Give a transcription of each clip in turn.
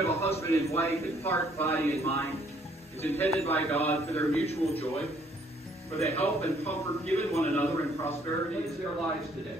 of a husband and wife in heart, body, and mind is intended by God for their mutual joy, for the help and comfort given one another in prosperity in their lives today.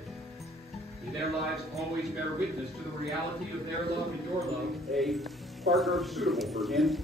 May their lives always bear witness to the reality of their love and your love, a partner suitable for him.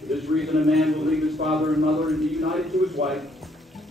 For this reason, a man will leave his father and mother and be united to his wife,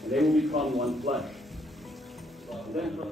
and they will become one flesh. Love brother.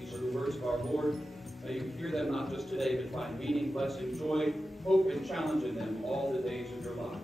These are the words of our Lord. May you hear them not just today, but find meaning, blessing, joy, hope, and challenge in them all the days of your lives.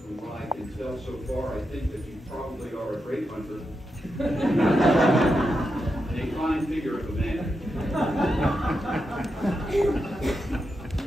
From what I can tell so far, I think that you probably are a great hunter and a fine figure of a man.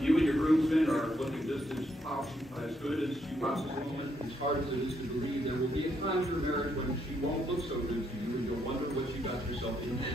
you and your groomsmen are looking just as, as good as you possibly can. It's hard as it is to believe, there will be a time in your marriage when she won't look so good to you, and you'll wonder what you got yourself into.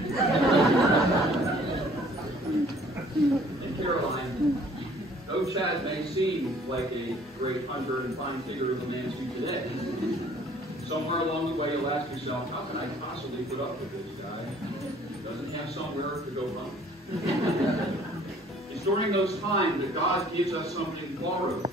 and Caroline, though Chad may seem like a great hunter and fine figure of a man to today, somewhere along the way you'll ask yourself, how can I possibly put up with this guy? He doesn't have somewhere to go hunt. it's during those times that God gives us something borrowed.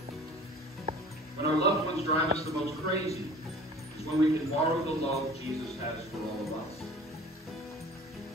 When our loved ones drive us the most crazy, is when we can borrow the love Jesus has for all of us.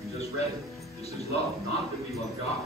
We just read. This is love, not that we love God,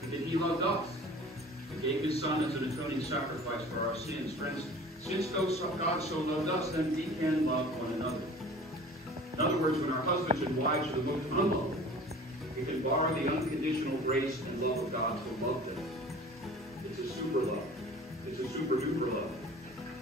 but that He loved us. He gave His Son as an atoning sacrifice for our sins. Friends, since God so loved us, then we can love one another. In other words, when our husbands and wives are the most unlovable, we can borrow the unconditional grace and love of God to love them. It's a super love. It's a super duper love.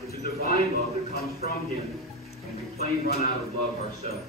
It's a divine love that comes from Him, and we plain run out of love ourselves.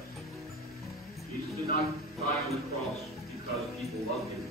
Jesus did not die on the cross because people loved Him.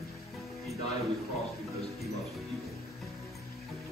He died on the cross because He loves people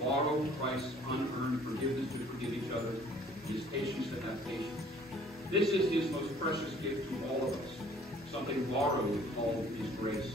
borrow Christ's unearned forgiveness to forgive each other, his patience to have patience. This is his most precious gift to all of us, something borrowed called his grace.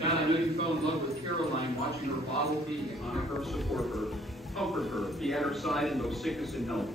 John, I know you fell in love with Caroline watching her bottle be honor her, support her, comfort her, be at her side in both sickness and health,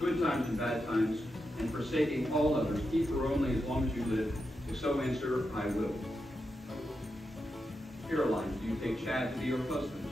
good times and bad times, and forsaking all others. Keep her only as long as you live. If so answer, I will. Caroline, do you take Chad to be your husband?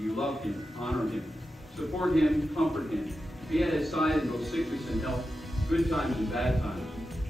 You love him, honor him, support him, comfort him. Be at his side in both sickness and health, good times and bad times.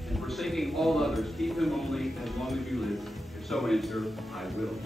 And forsaking all others, keep him only as long as you live. If so answer, I will.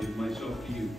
Give myself to you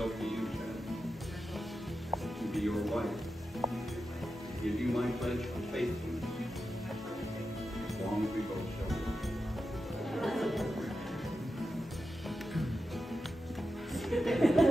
myself to you, Chad, to be your wife, to give you my pledge of faithfulness, as long as we both shall live.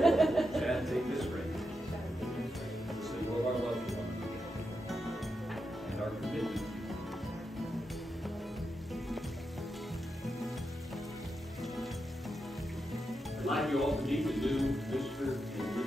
like you all need to meet the new Mr.